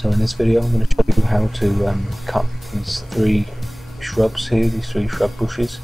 So in this video I'm going to show you how to um, cut these three shrubs here, these three shrub bushes.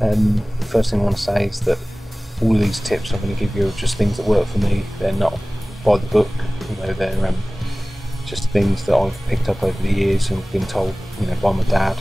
Um, first thing I want to say is that all of these tips I'm going to give you are just things that work for me. They're not by the book, you know, they're um, just things that I've picked up over the years and been told, you know, by my dad.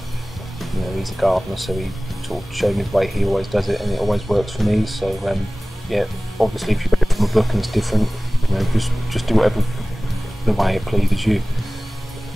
You know, he's a gardener, so he sort of showed me the way he always does it, and it always works for me. So um, yeah, obviously if you it from a book and it's different, you know, just just do whatever the way it pleases you.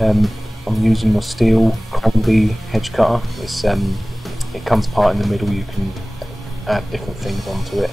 Um, I'm using my Stihl Kombi hedge cutter. It's um, it comes apart in the middle. You can add different things onto it.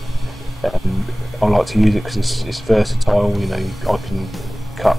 Um, I like to use it because it's, it's versatile. You know, I can cut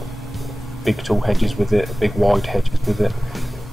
big tall hedges with it, big wide hedges with it,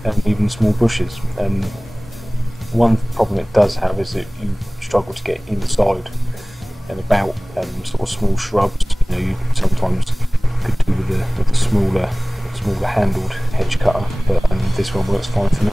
and even small bushes. Um, one problem it does have is that you struggle to get inside and about um, sort of small shrubs. You know, you sometimes do with a, smaller, smaller handled hedge cutter, but um, this one works fine for me.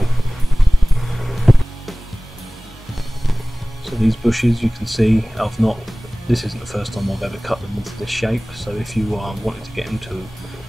So these bushes, you can see, I've not. This isn't the first time I've ever cut them into this shape. So if you are wanting to get into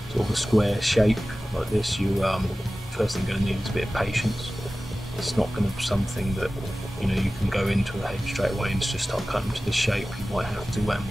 sort of a square shape like this, you um, first thing you're going to need is a bit of patience. It's not going to be something that you know you can go into a hedge straight away and just start cutting to this shape. You might have to um,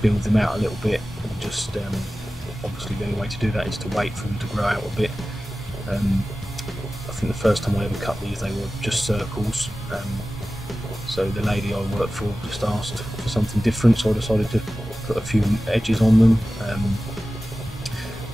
build them out a little bit and just um, obviously the only way to do that is to wait for them to grow out a bit. Um, I think the first time I ever cut these they were just circles um, so the lady I worked for just asked for something different so I decided to put a few edges on them. Um,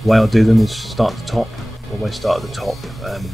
the way I do them is start at the top, always start at the top, um,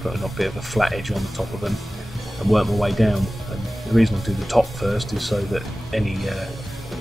putting a bit of a flat edge on the top of them and work my way down. And the reason I do the top first is so that any uh,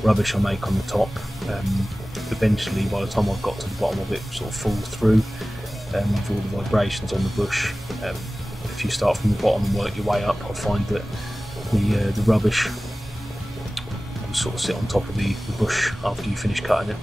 rubbish I make on the top um, eventually by the time I've got to the bottom of it sort of falls through um, with all the vibrations on the bush. Um, if you start from the bottom and work your way up I'll find that the, uh, the rubbish will sort of sit on top of the, the bush after you finish cutting it.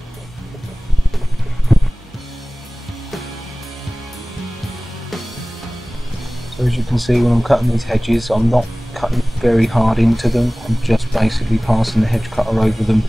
So as you can see when I'm cutting these hedges I'm not cutting very hard into them, I'm just basically passing the hedge cutter over them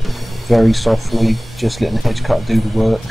very softly, just letting the hedge cutter do the work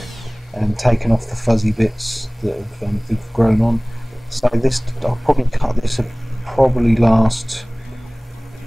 and taking off the fuzzy bits that have, um, have grown on. So this, I'll probably cut this probably last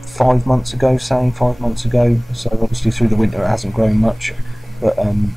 five months ago, saying five months ago. So obviously through the winter it hasn't grown much, but um,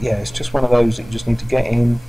yeah, it's just one of those that you just need to get in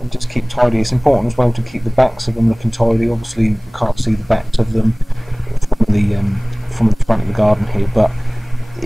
and just keep tidy. It's important as well to keep the backs of them looking tidy. Obviously you can't see the backs of them from the um, from the front of the garden here, but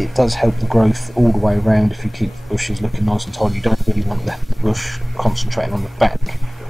it does help the growth all the way around if you keep the bushes looking nice and tidy. You don't really want the bush concentrating on the back.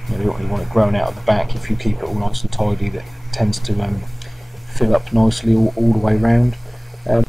You, know, you don't really want it growing out of the back. If you keep it all nice and tidy, that tends to um, fill up nicely all, all the way around. Um,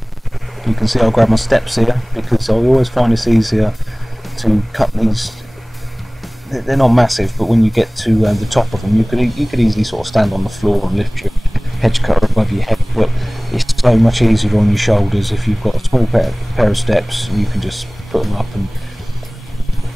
you can see I'll grab my steps here because I always find it's easier to cut these. They're not massive, but when you get to uh, the top of them, you could you could easily sort of stand on the floor and lift your hedge cutter above your head. But it's so much easier on your shoulders. If you've got a small pair, pair of steps and you can just put them up and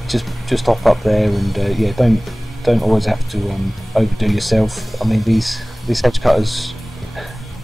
just just hop up there and uh, yeah don't don't always have to um, overdo yourself. I mean these these hedge cutters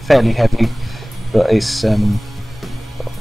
fairly heavy but it's um,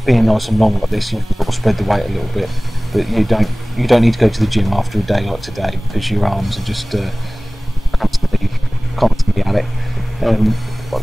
being nice and long like this you spread the weight a little bit. But you don't you don't need to go to the gym after a day like today because your arms are just uh, constantly constantly at it. Um,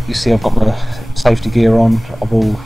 you see I've got my safety gear on. I will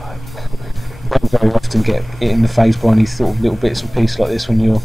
very often get it in the face by any sort of little bits and pieces like this when you're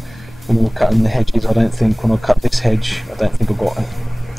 when you're cutting the hedges. I don't think when I cut this hedge, I don't think I've got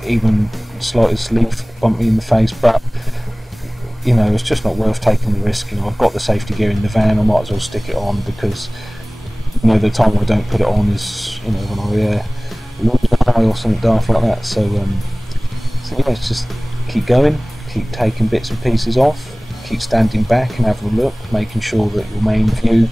even slightest leaf bump me in the face, but you know it's just not worth taking the risk. You know I've got the safety gear in the van. I might as well stick it on because you know the time I don't put it on is you know when I uh, lose or something daft like that. So um, so yeah, it's just keep going keep taking bits and pieces off, keep standing back and have a look, making sure that your main view,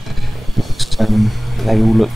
um, they all look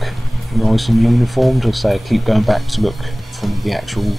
nice and uniformed, or say keep going back to look from the actual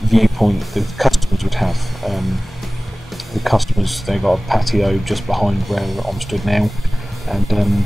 viewpoint that the customers would have. Um, the customers, they've got a patio just behind where I'm stood now, and um,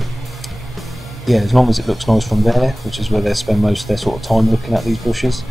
yeah, as long as it looks nice from there, which is where they spend most of their sort of time looking at these bushes,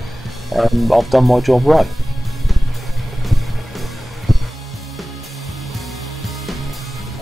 um, I've done my job right.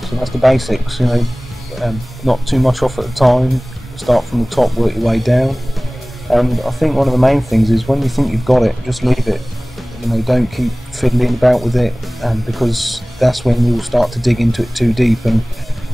So that's the basics, you know, um, not too much off at a time, start from the top, work your way down, And I think one of the main things is when you think you've got it, just leave it. You know, don't keep fiddling about with it, um, because that's when you'll start to dig into it too deep. And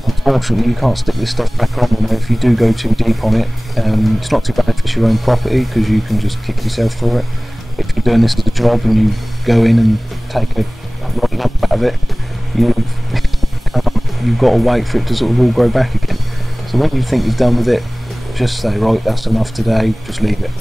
unfortunately, you can't stick this stuff back on. You know, if you do go too deep on it, um, it's not too bad if it's your own property because you can just kick yourself for it. If you're doing this as a job and you go in and take a right lump out of it, you've you've got to wait for it to sort of all grow back again. So when you think you've done with it, just say, right, that's enough today, just leave it.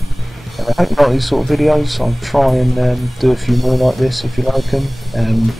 And I hope you like these sort of videos. I'll try and um, do a few more like this if you like them. Um,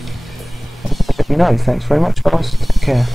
let me know. Thanks very much, guys. Take care.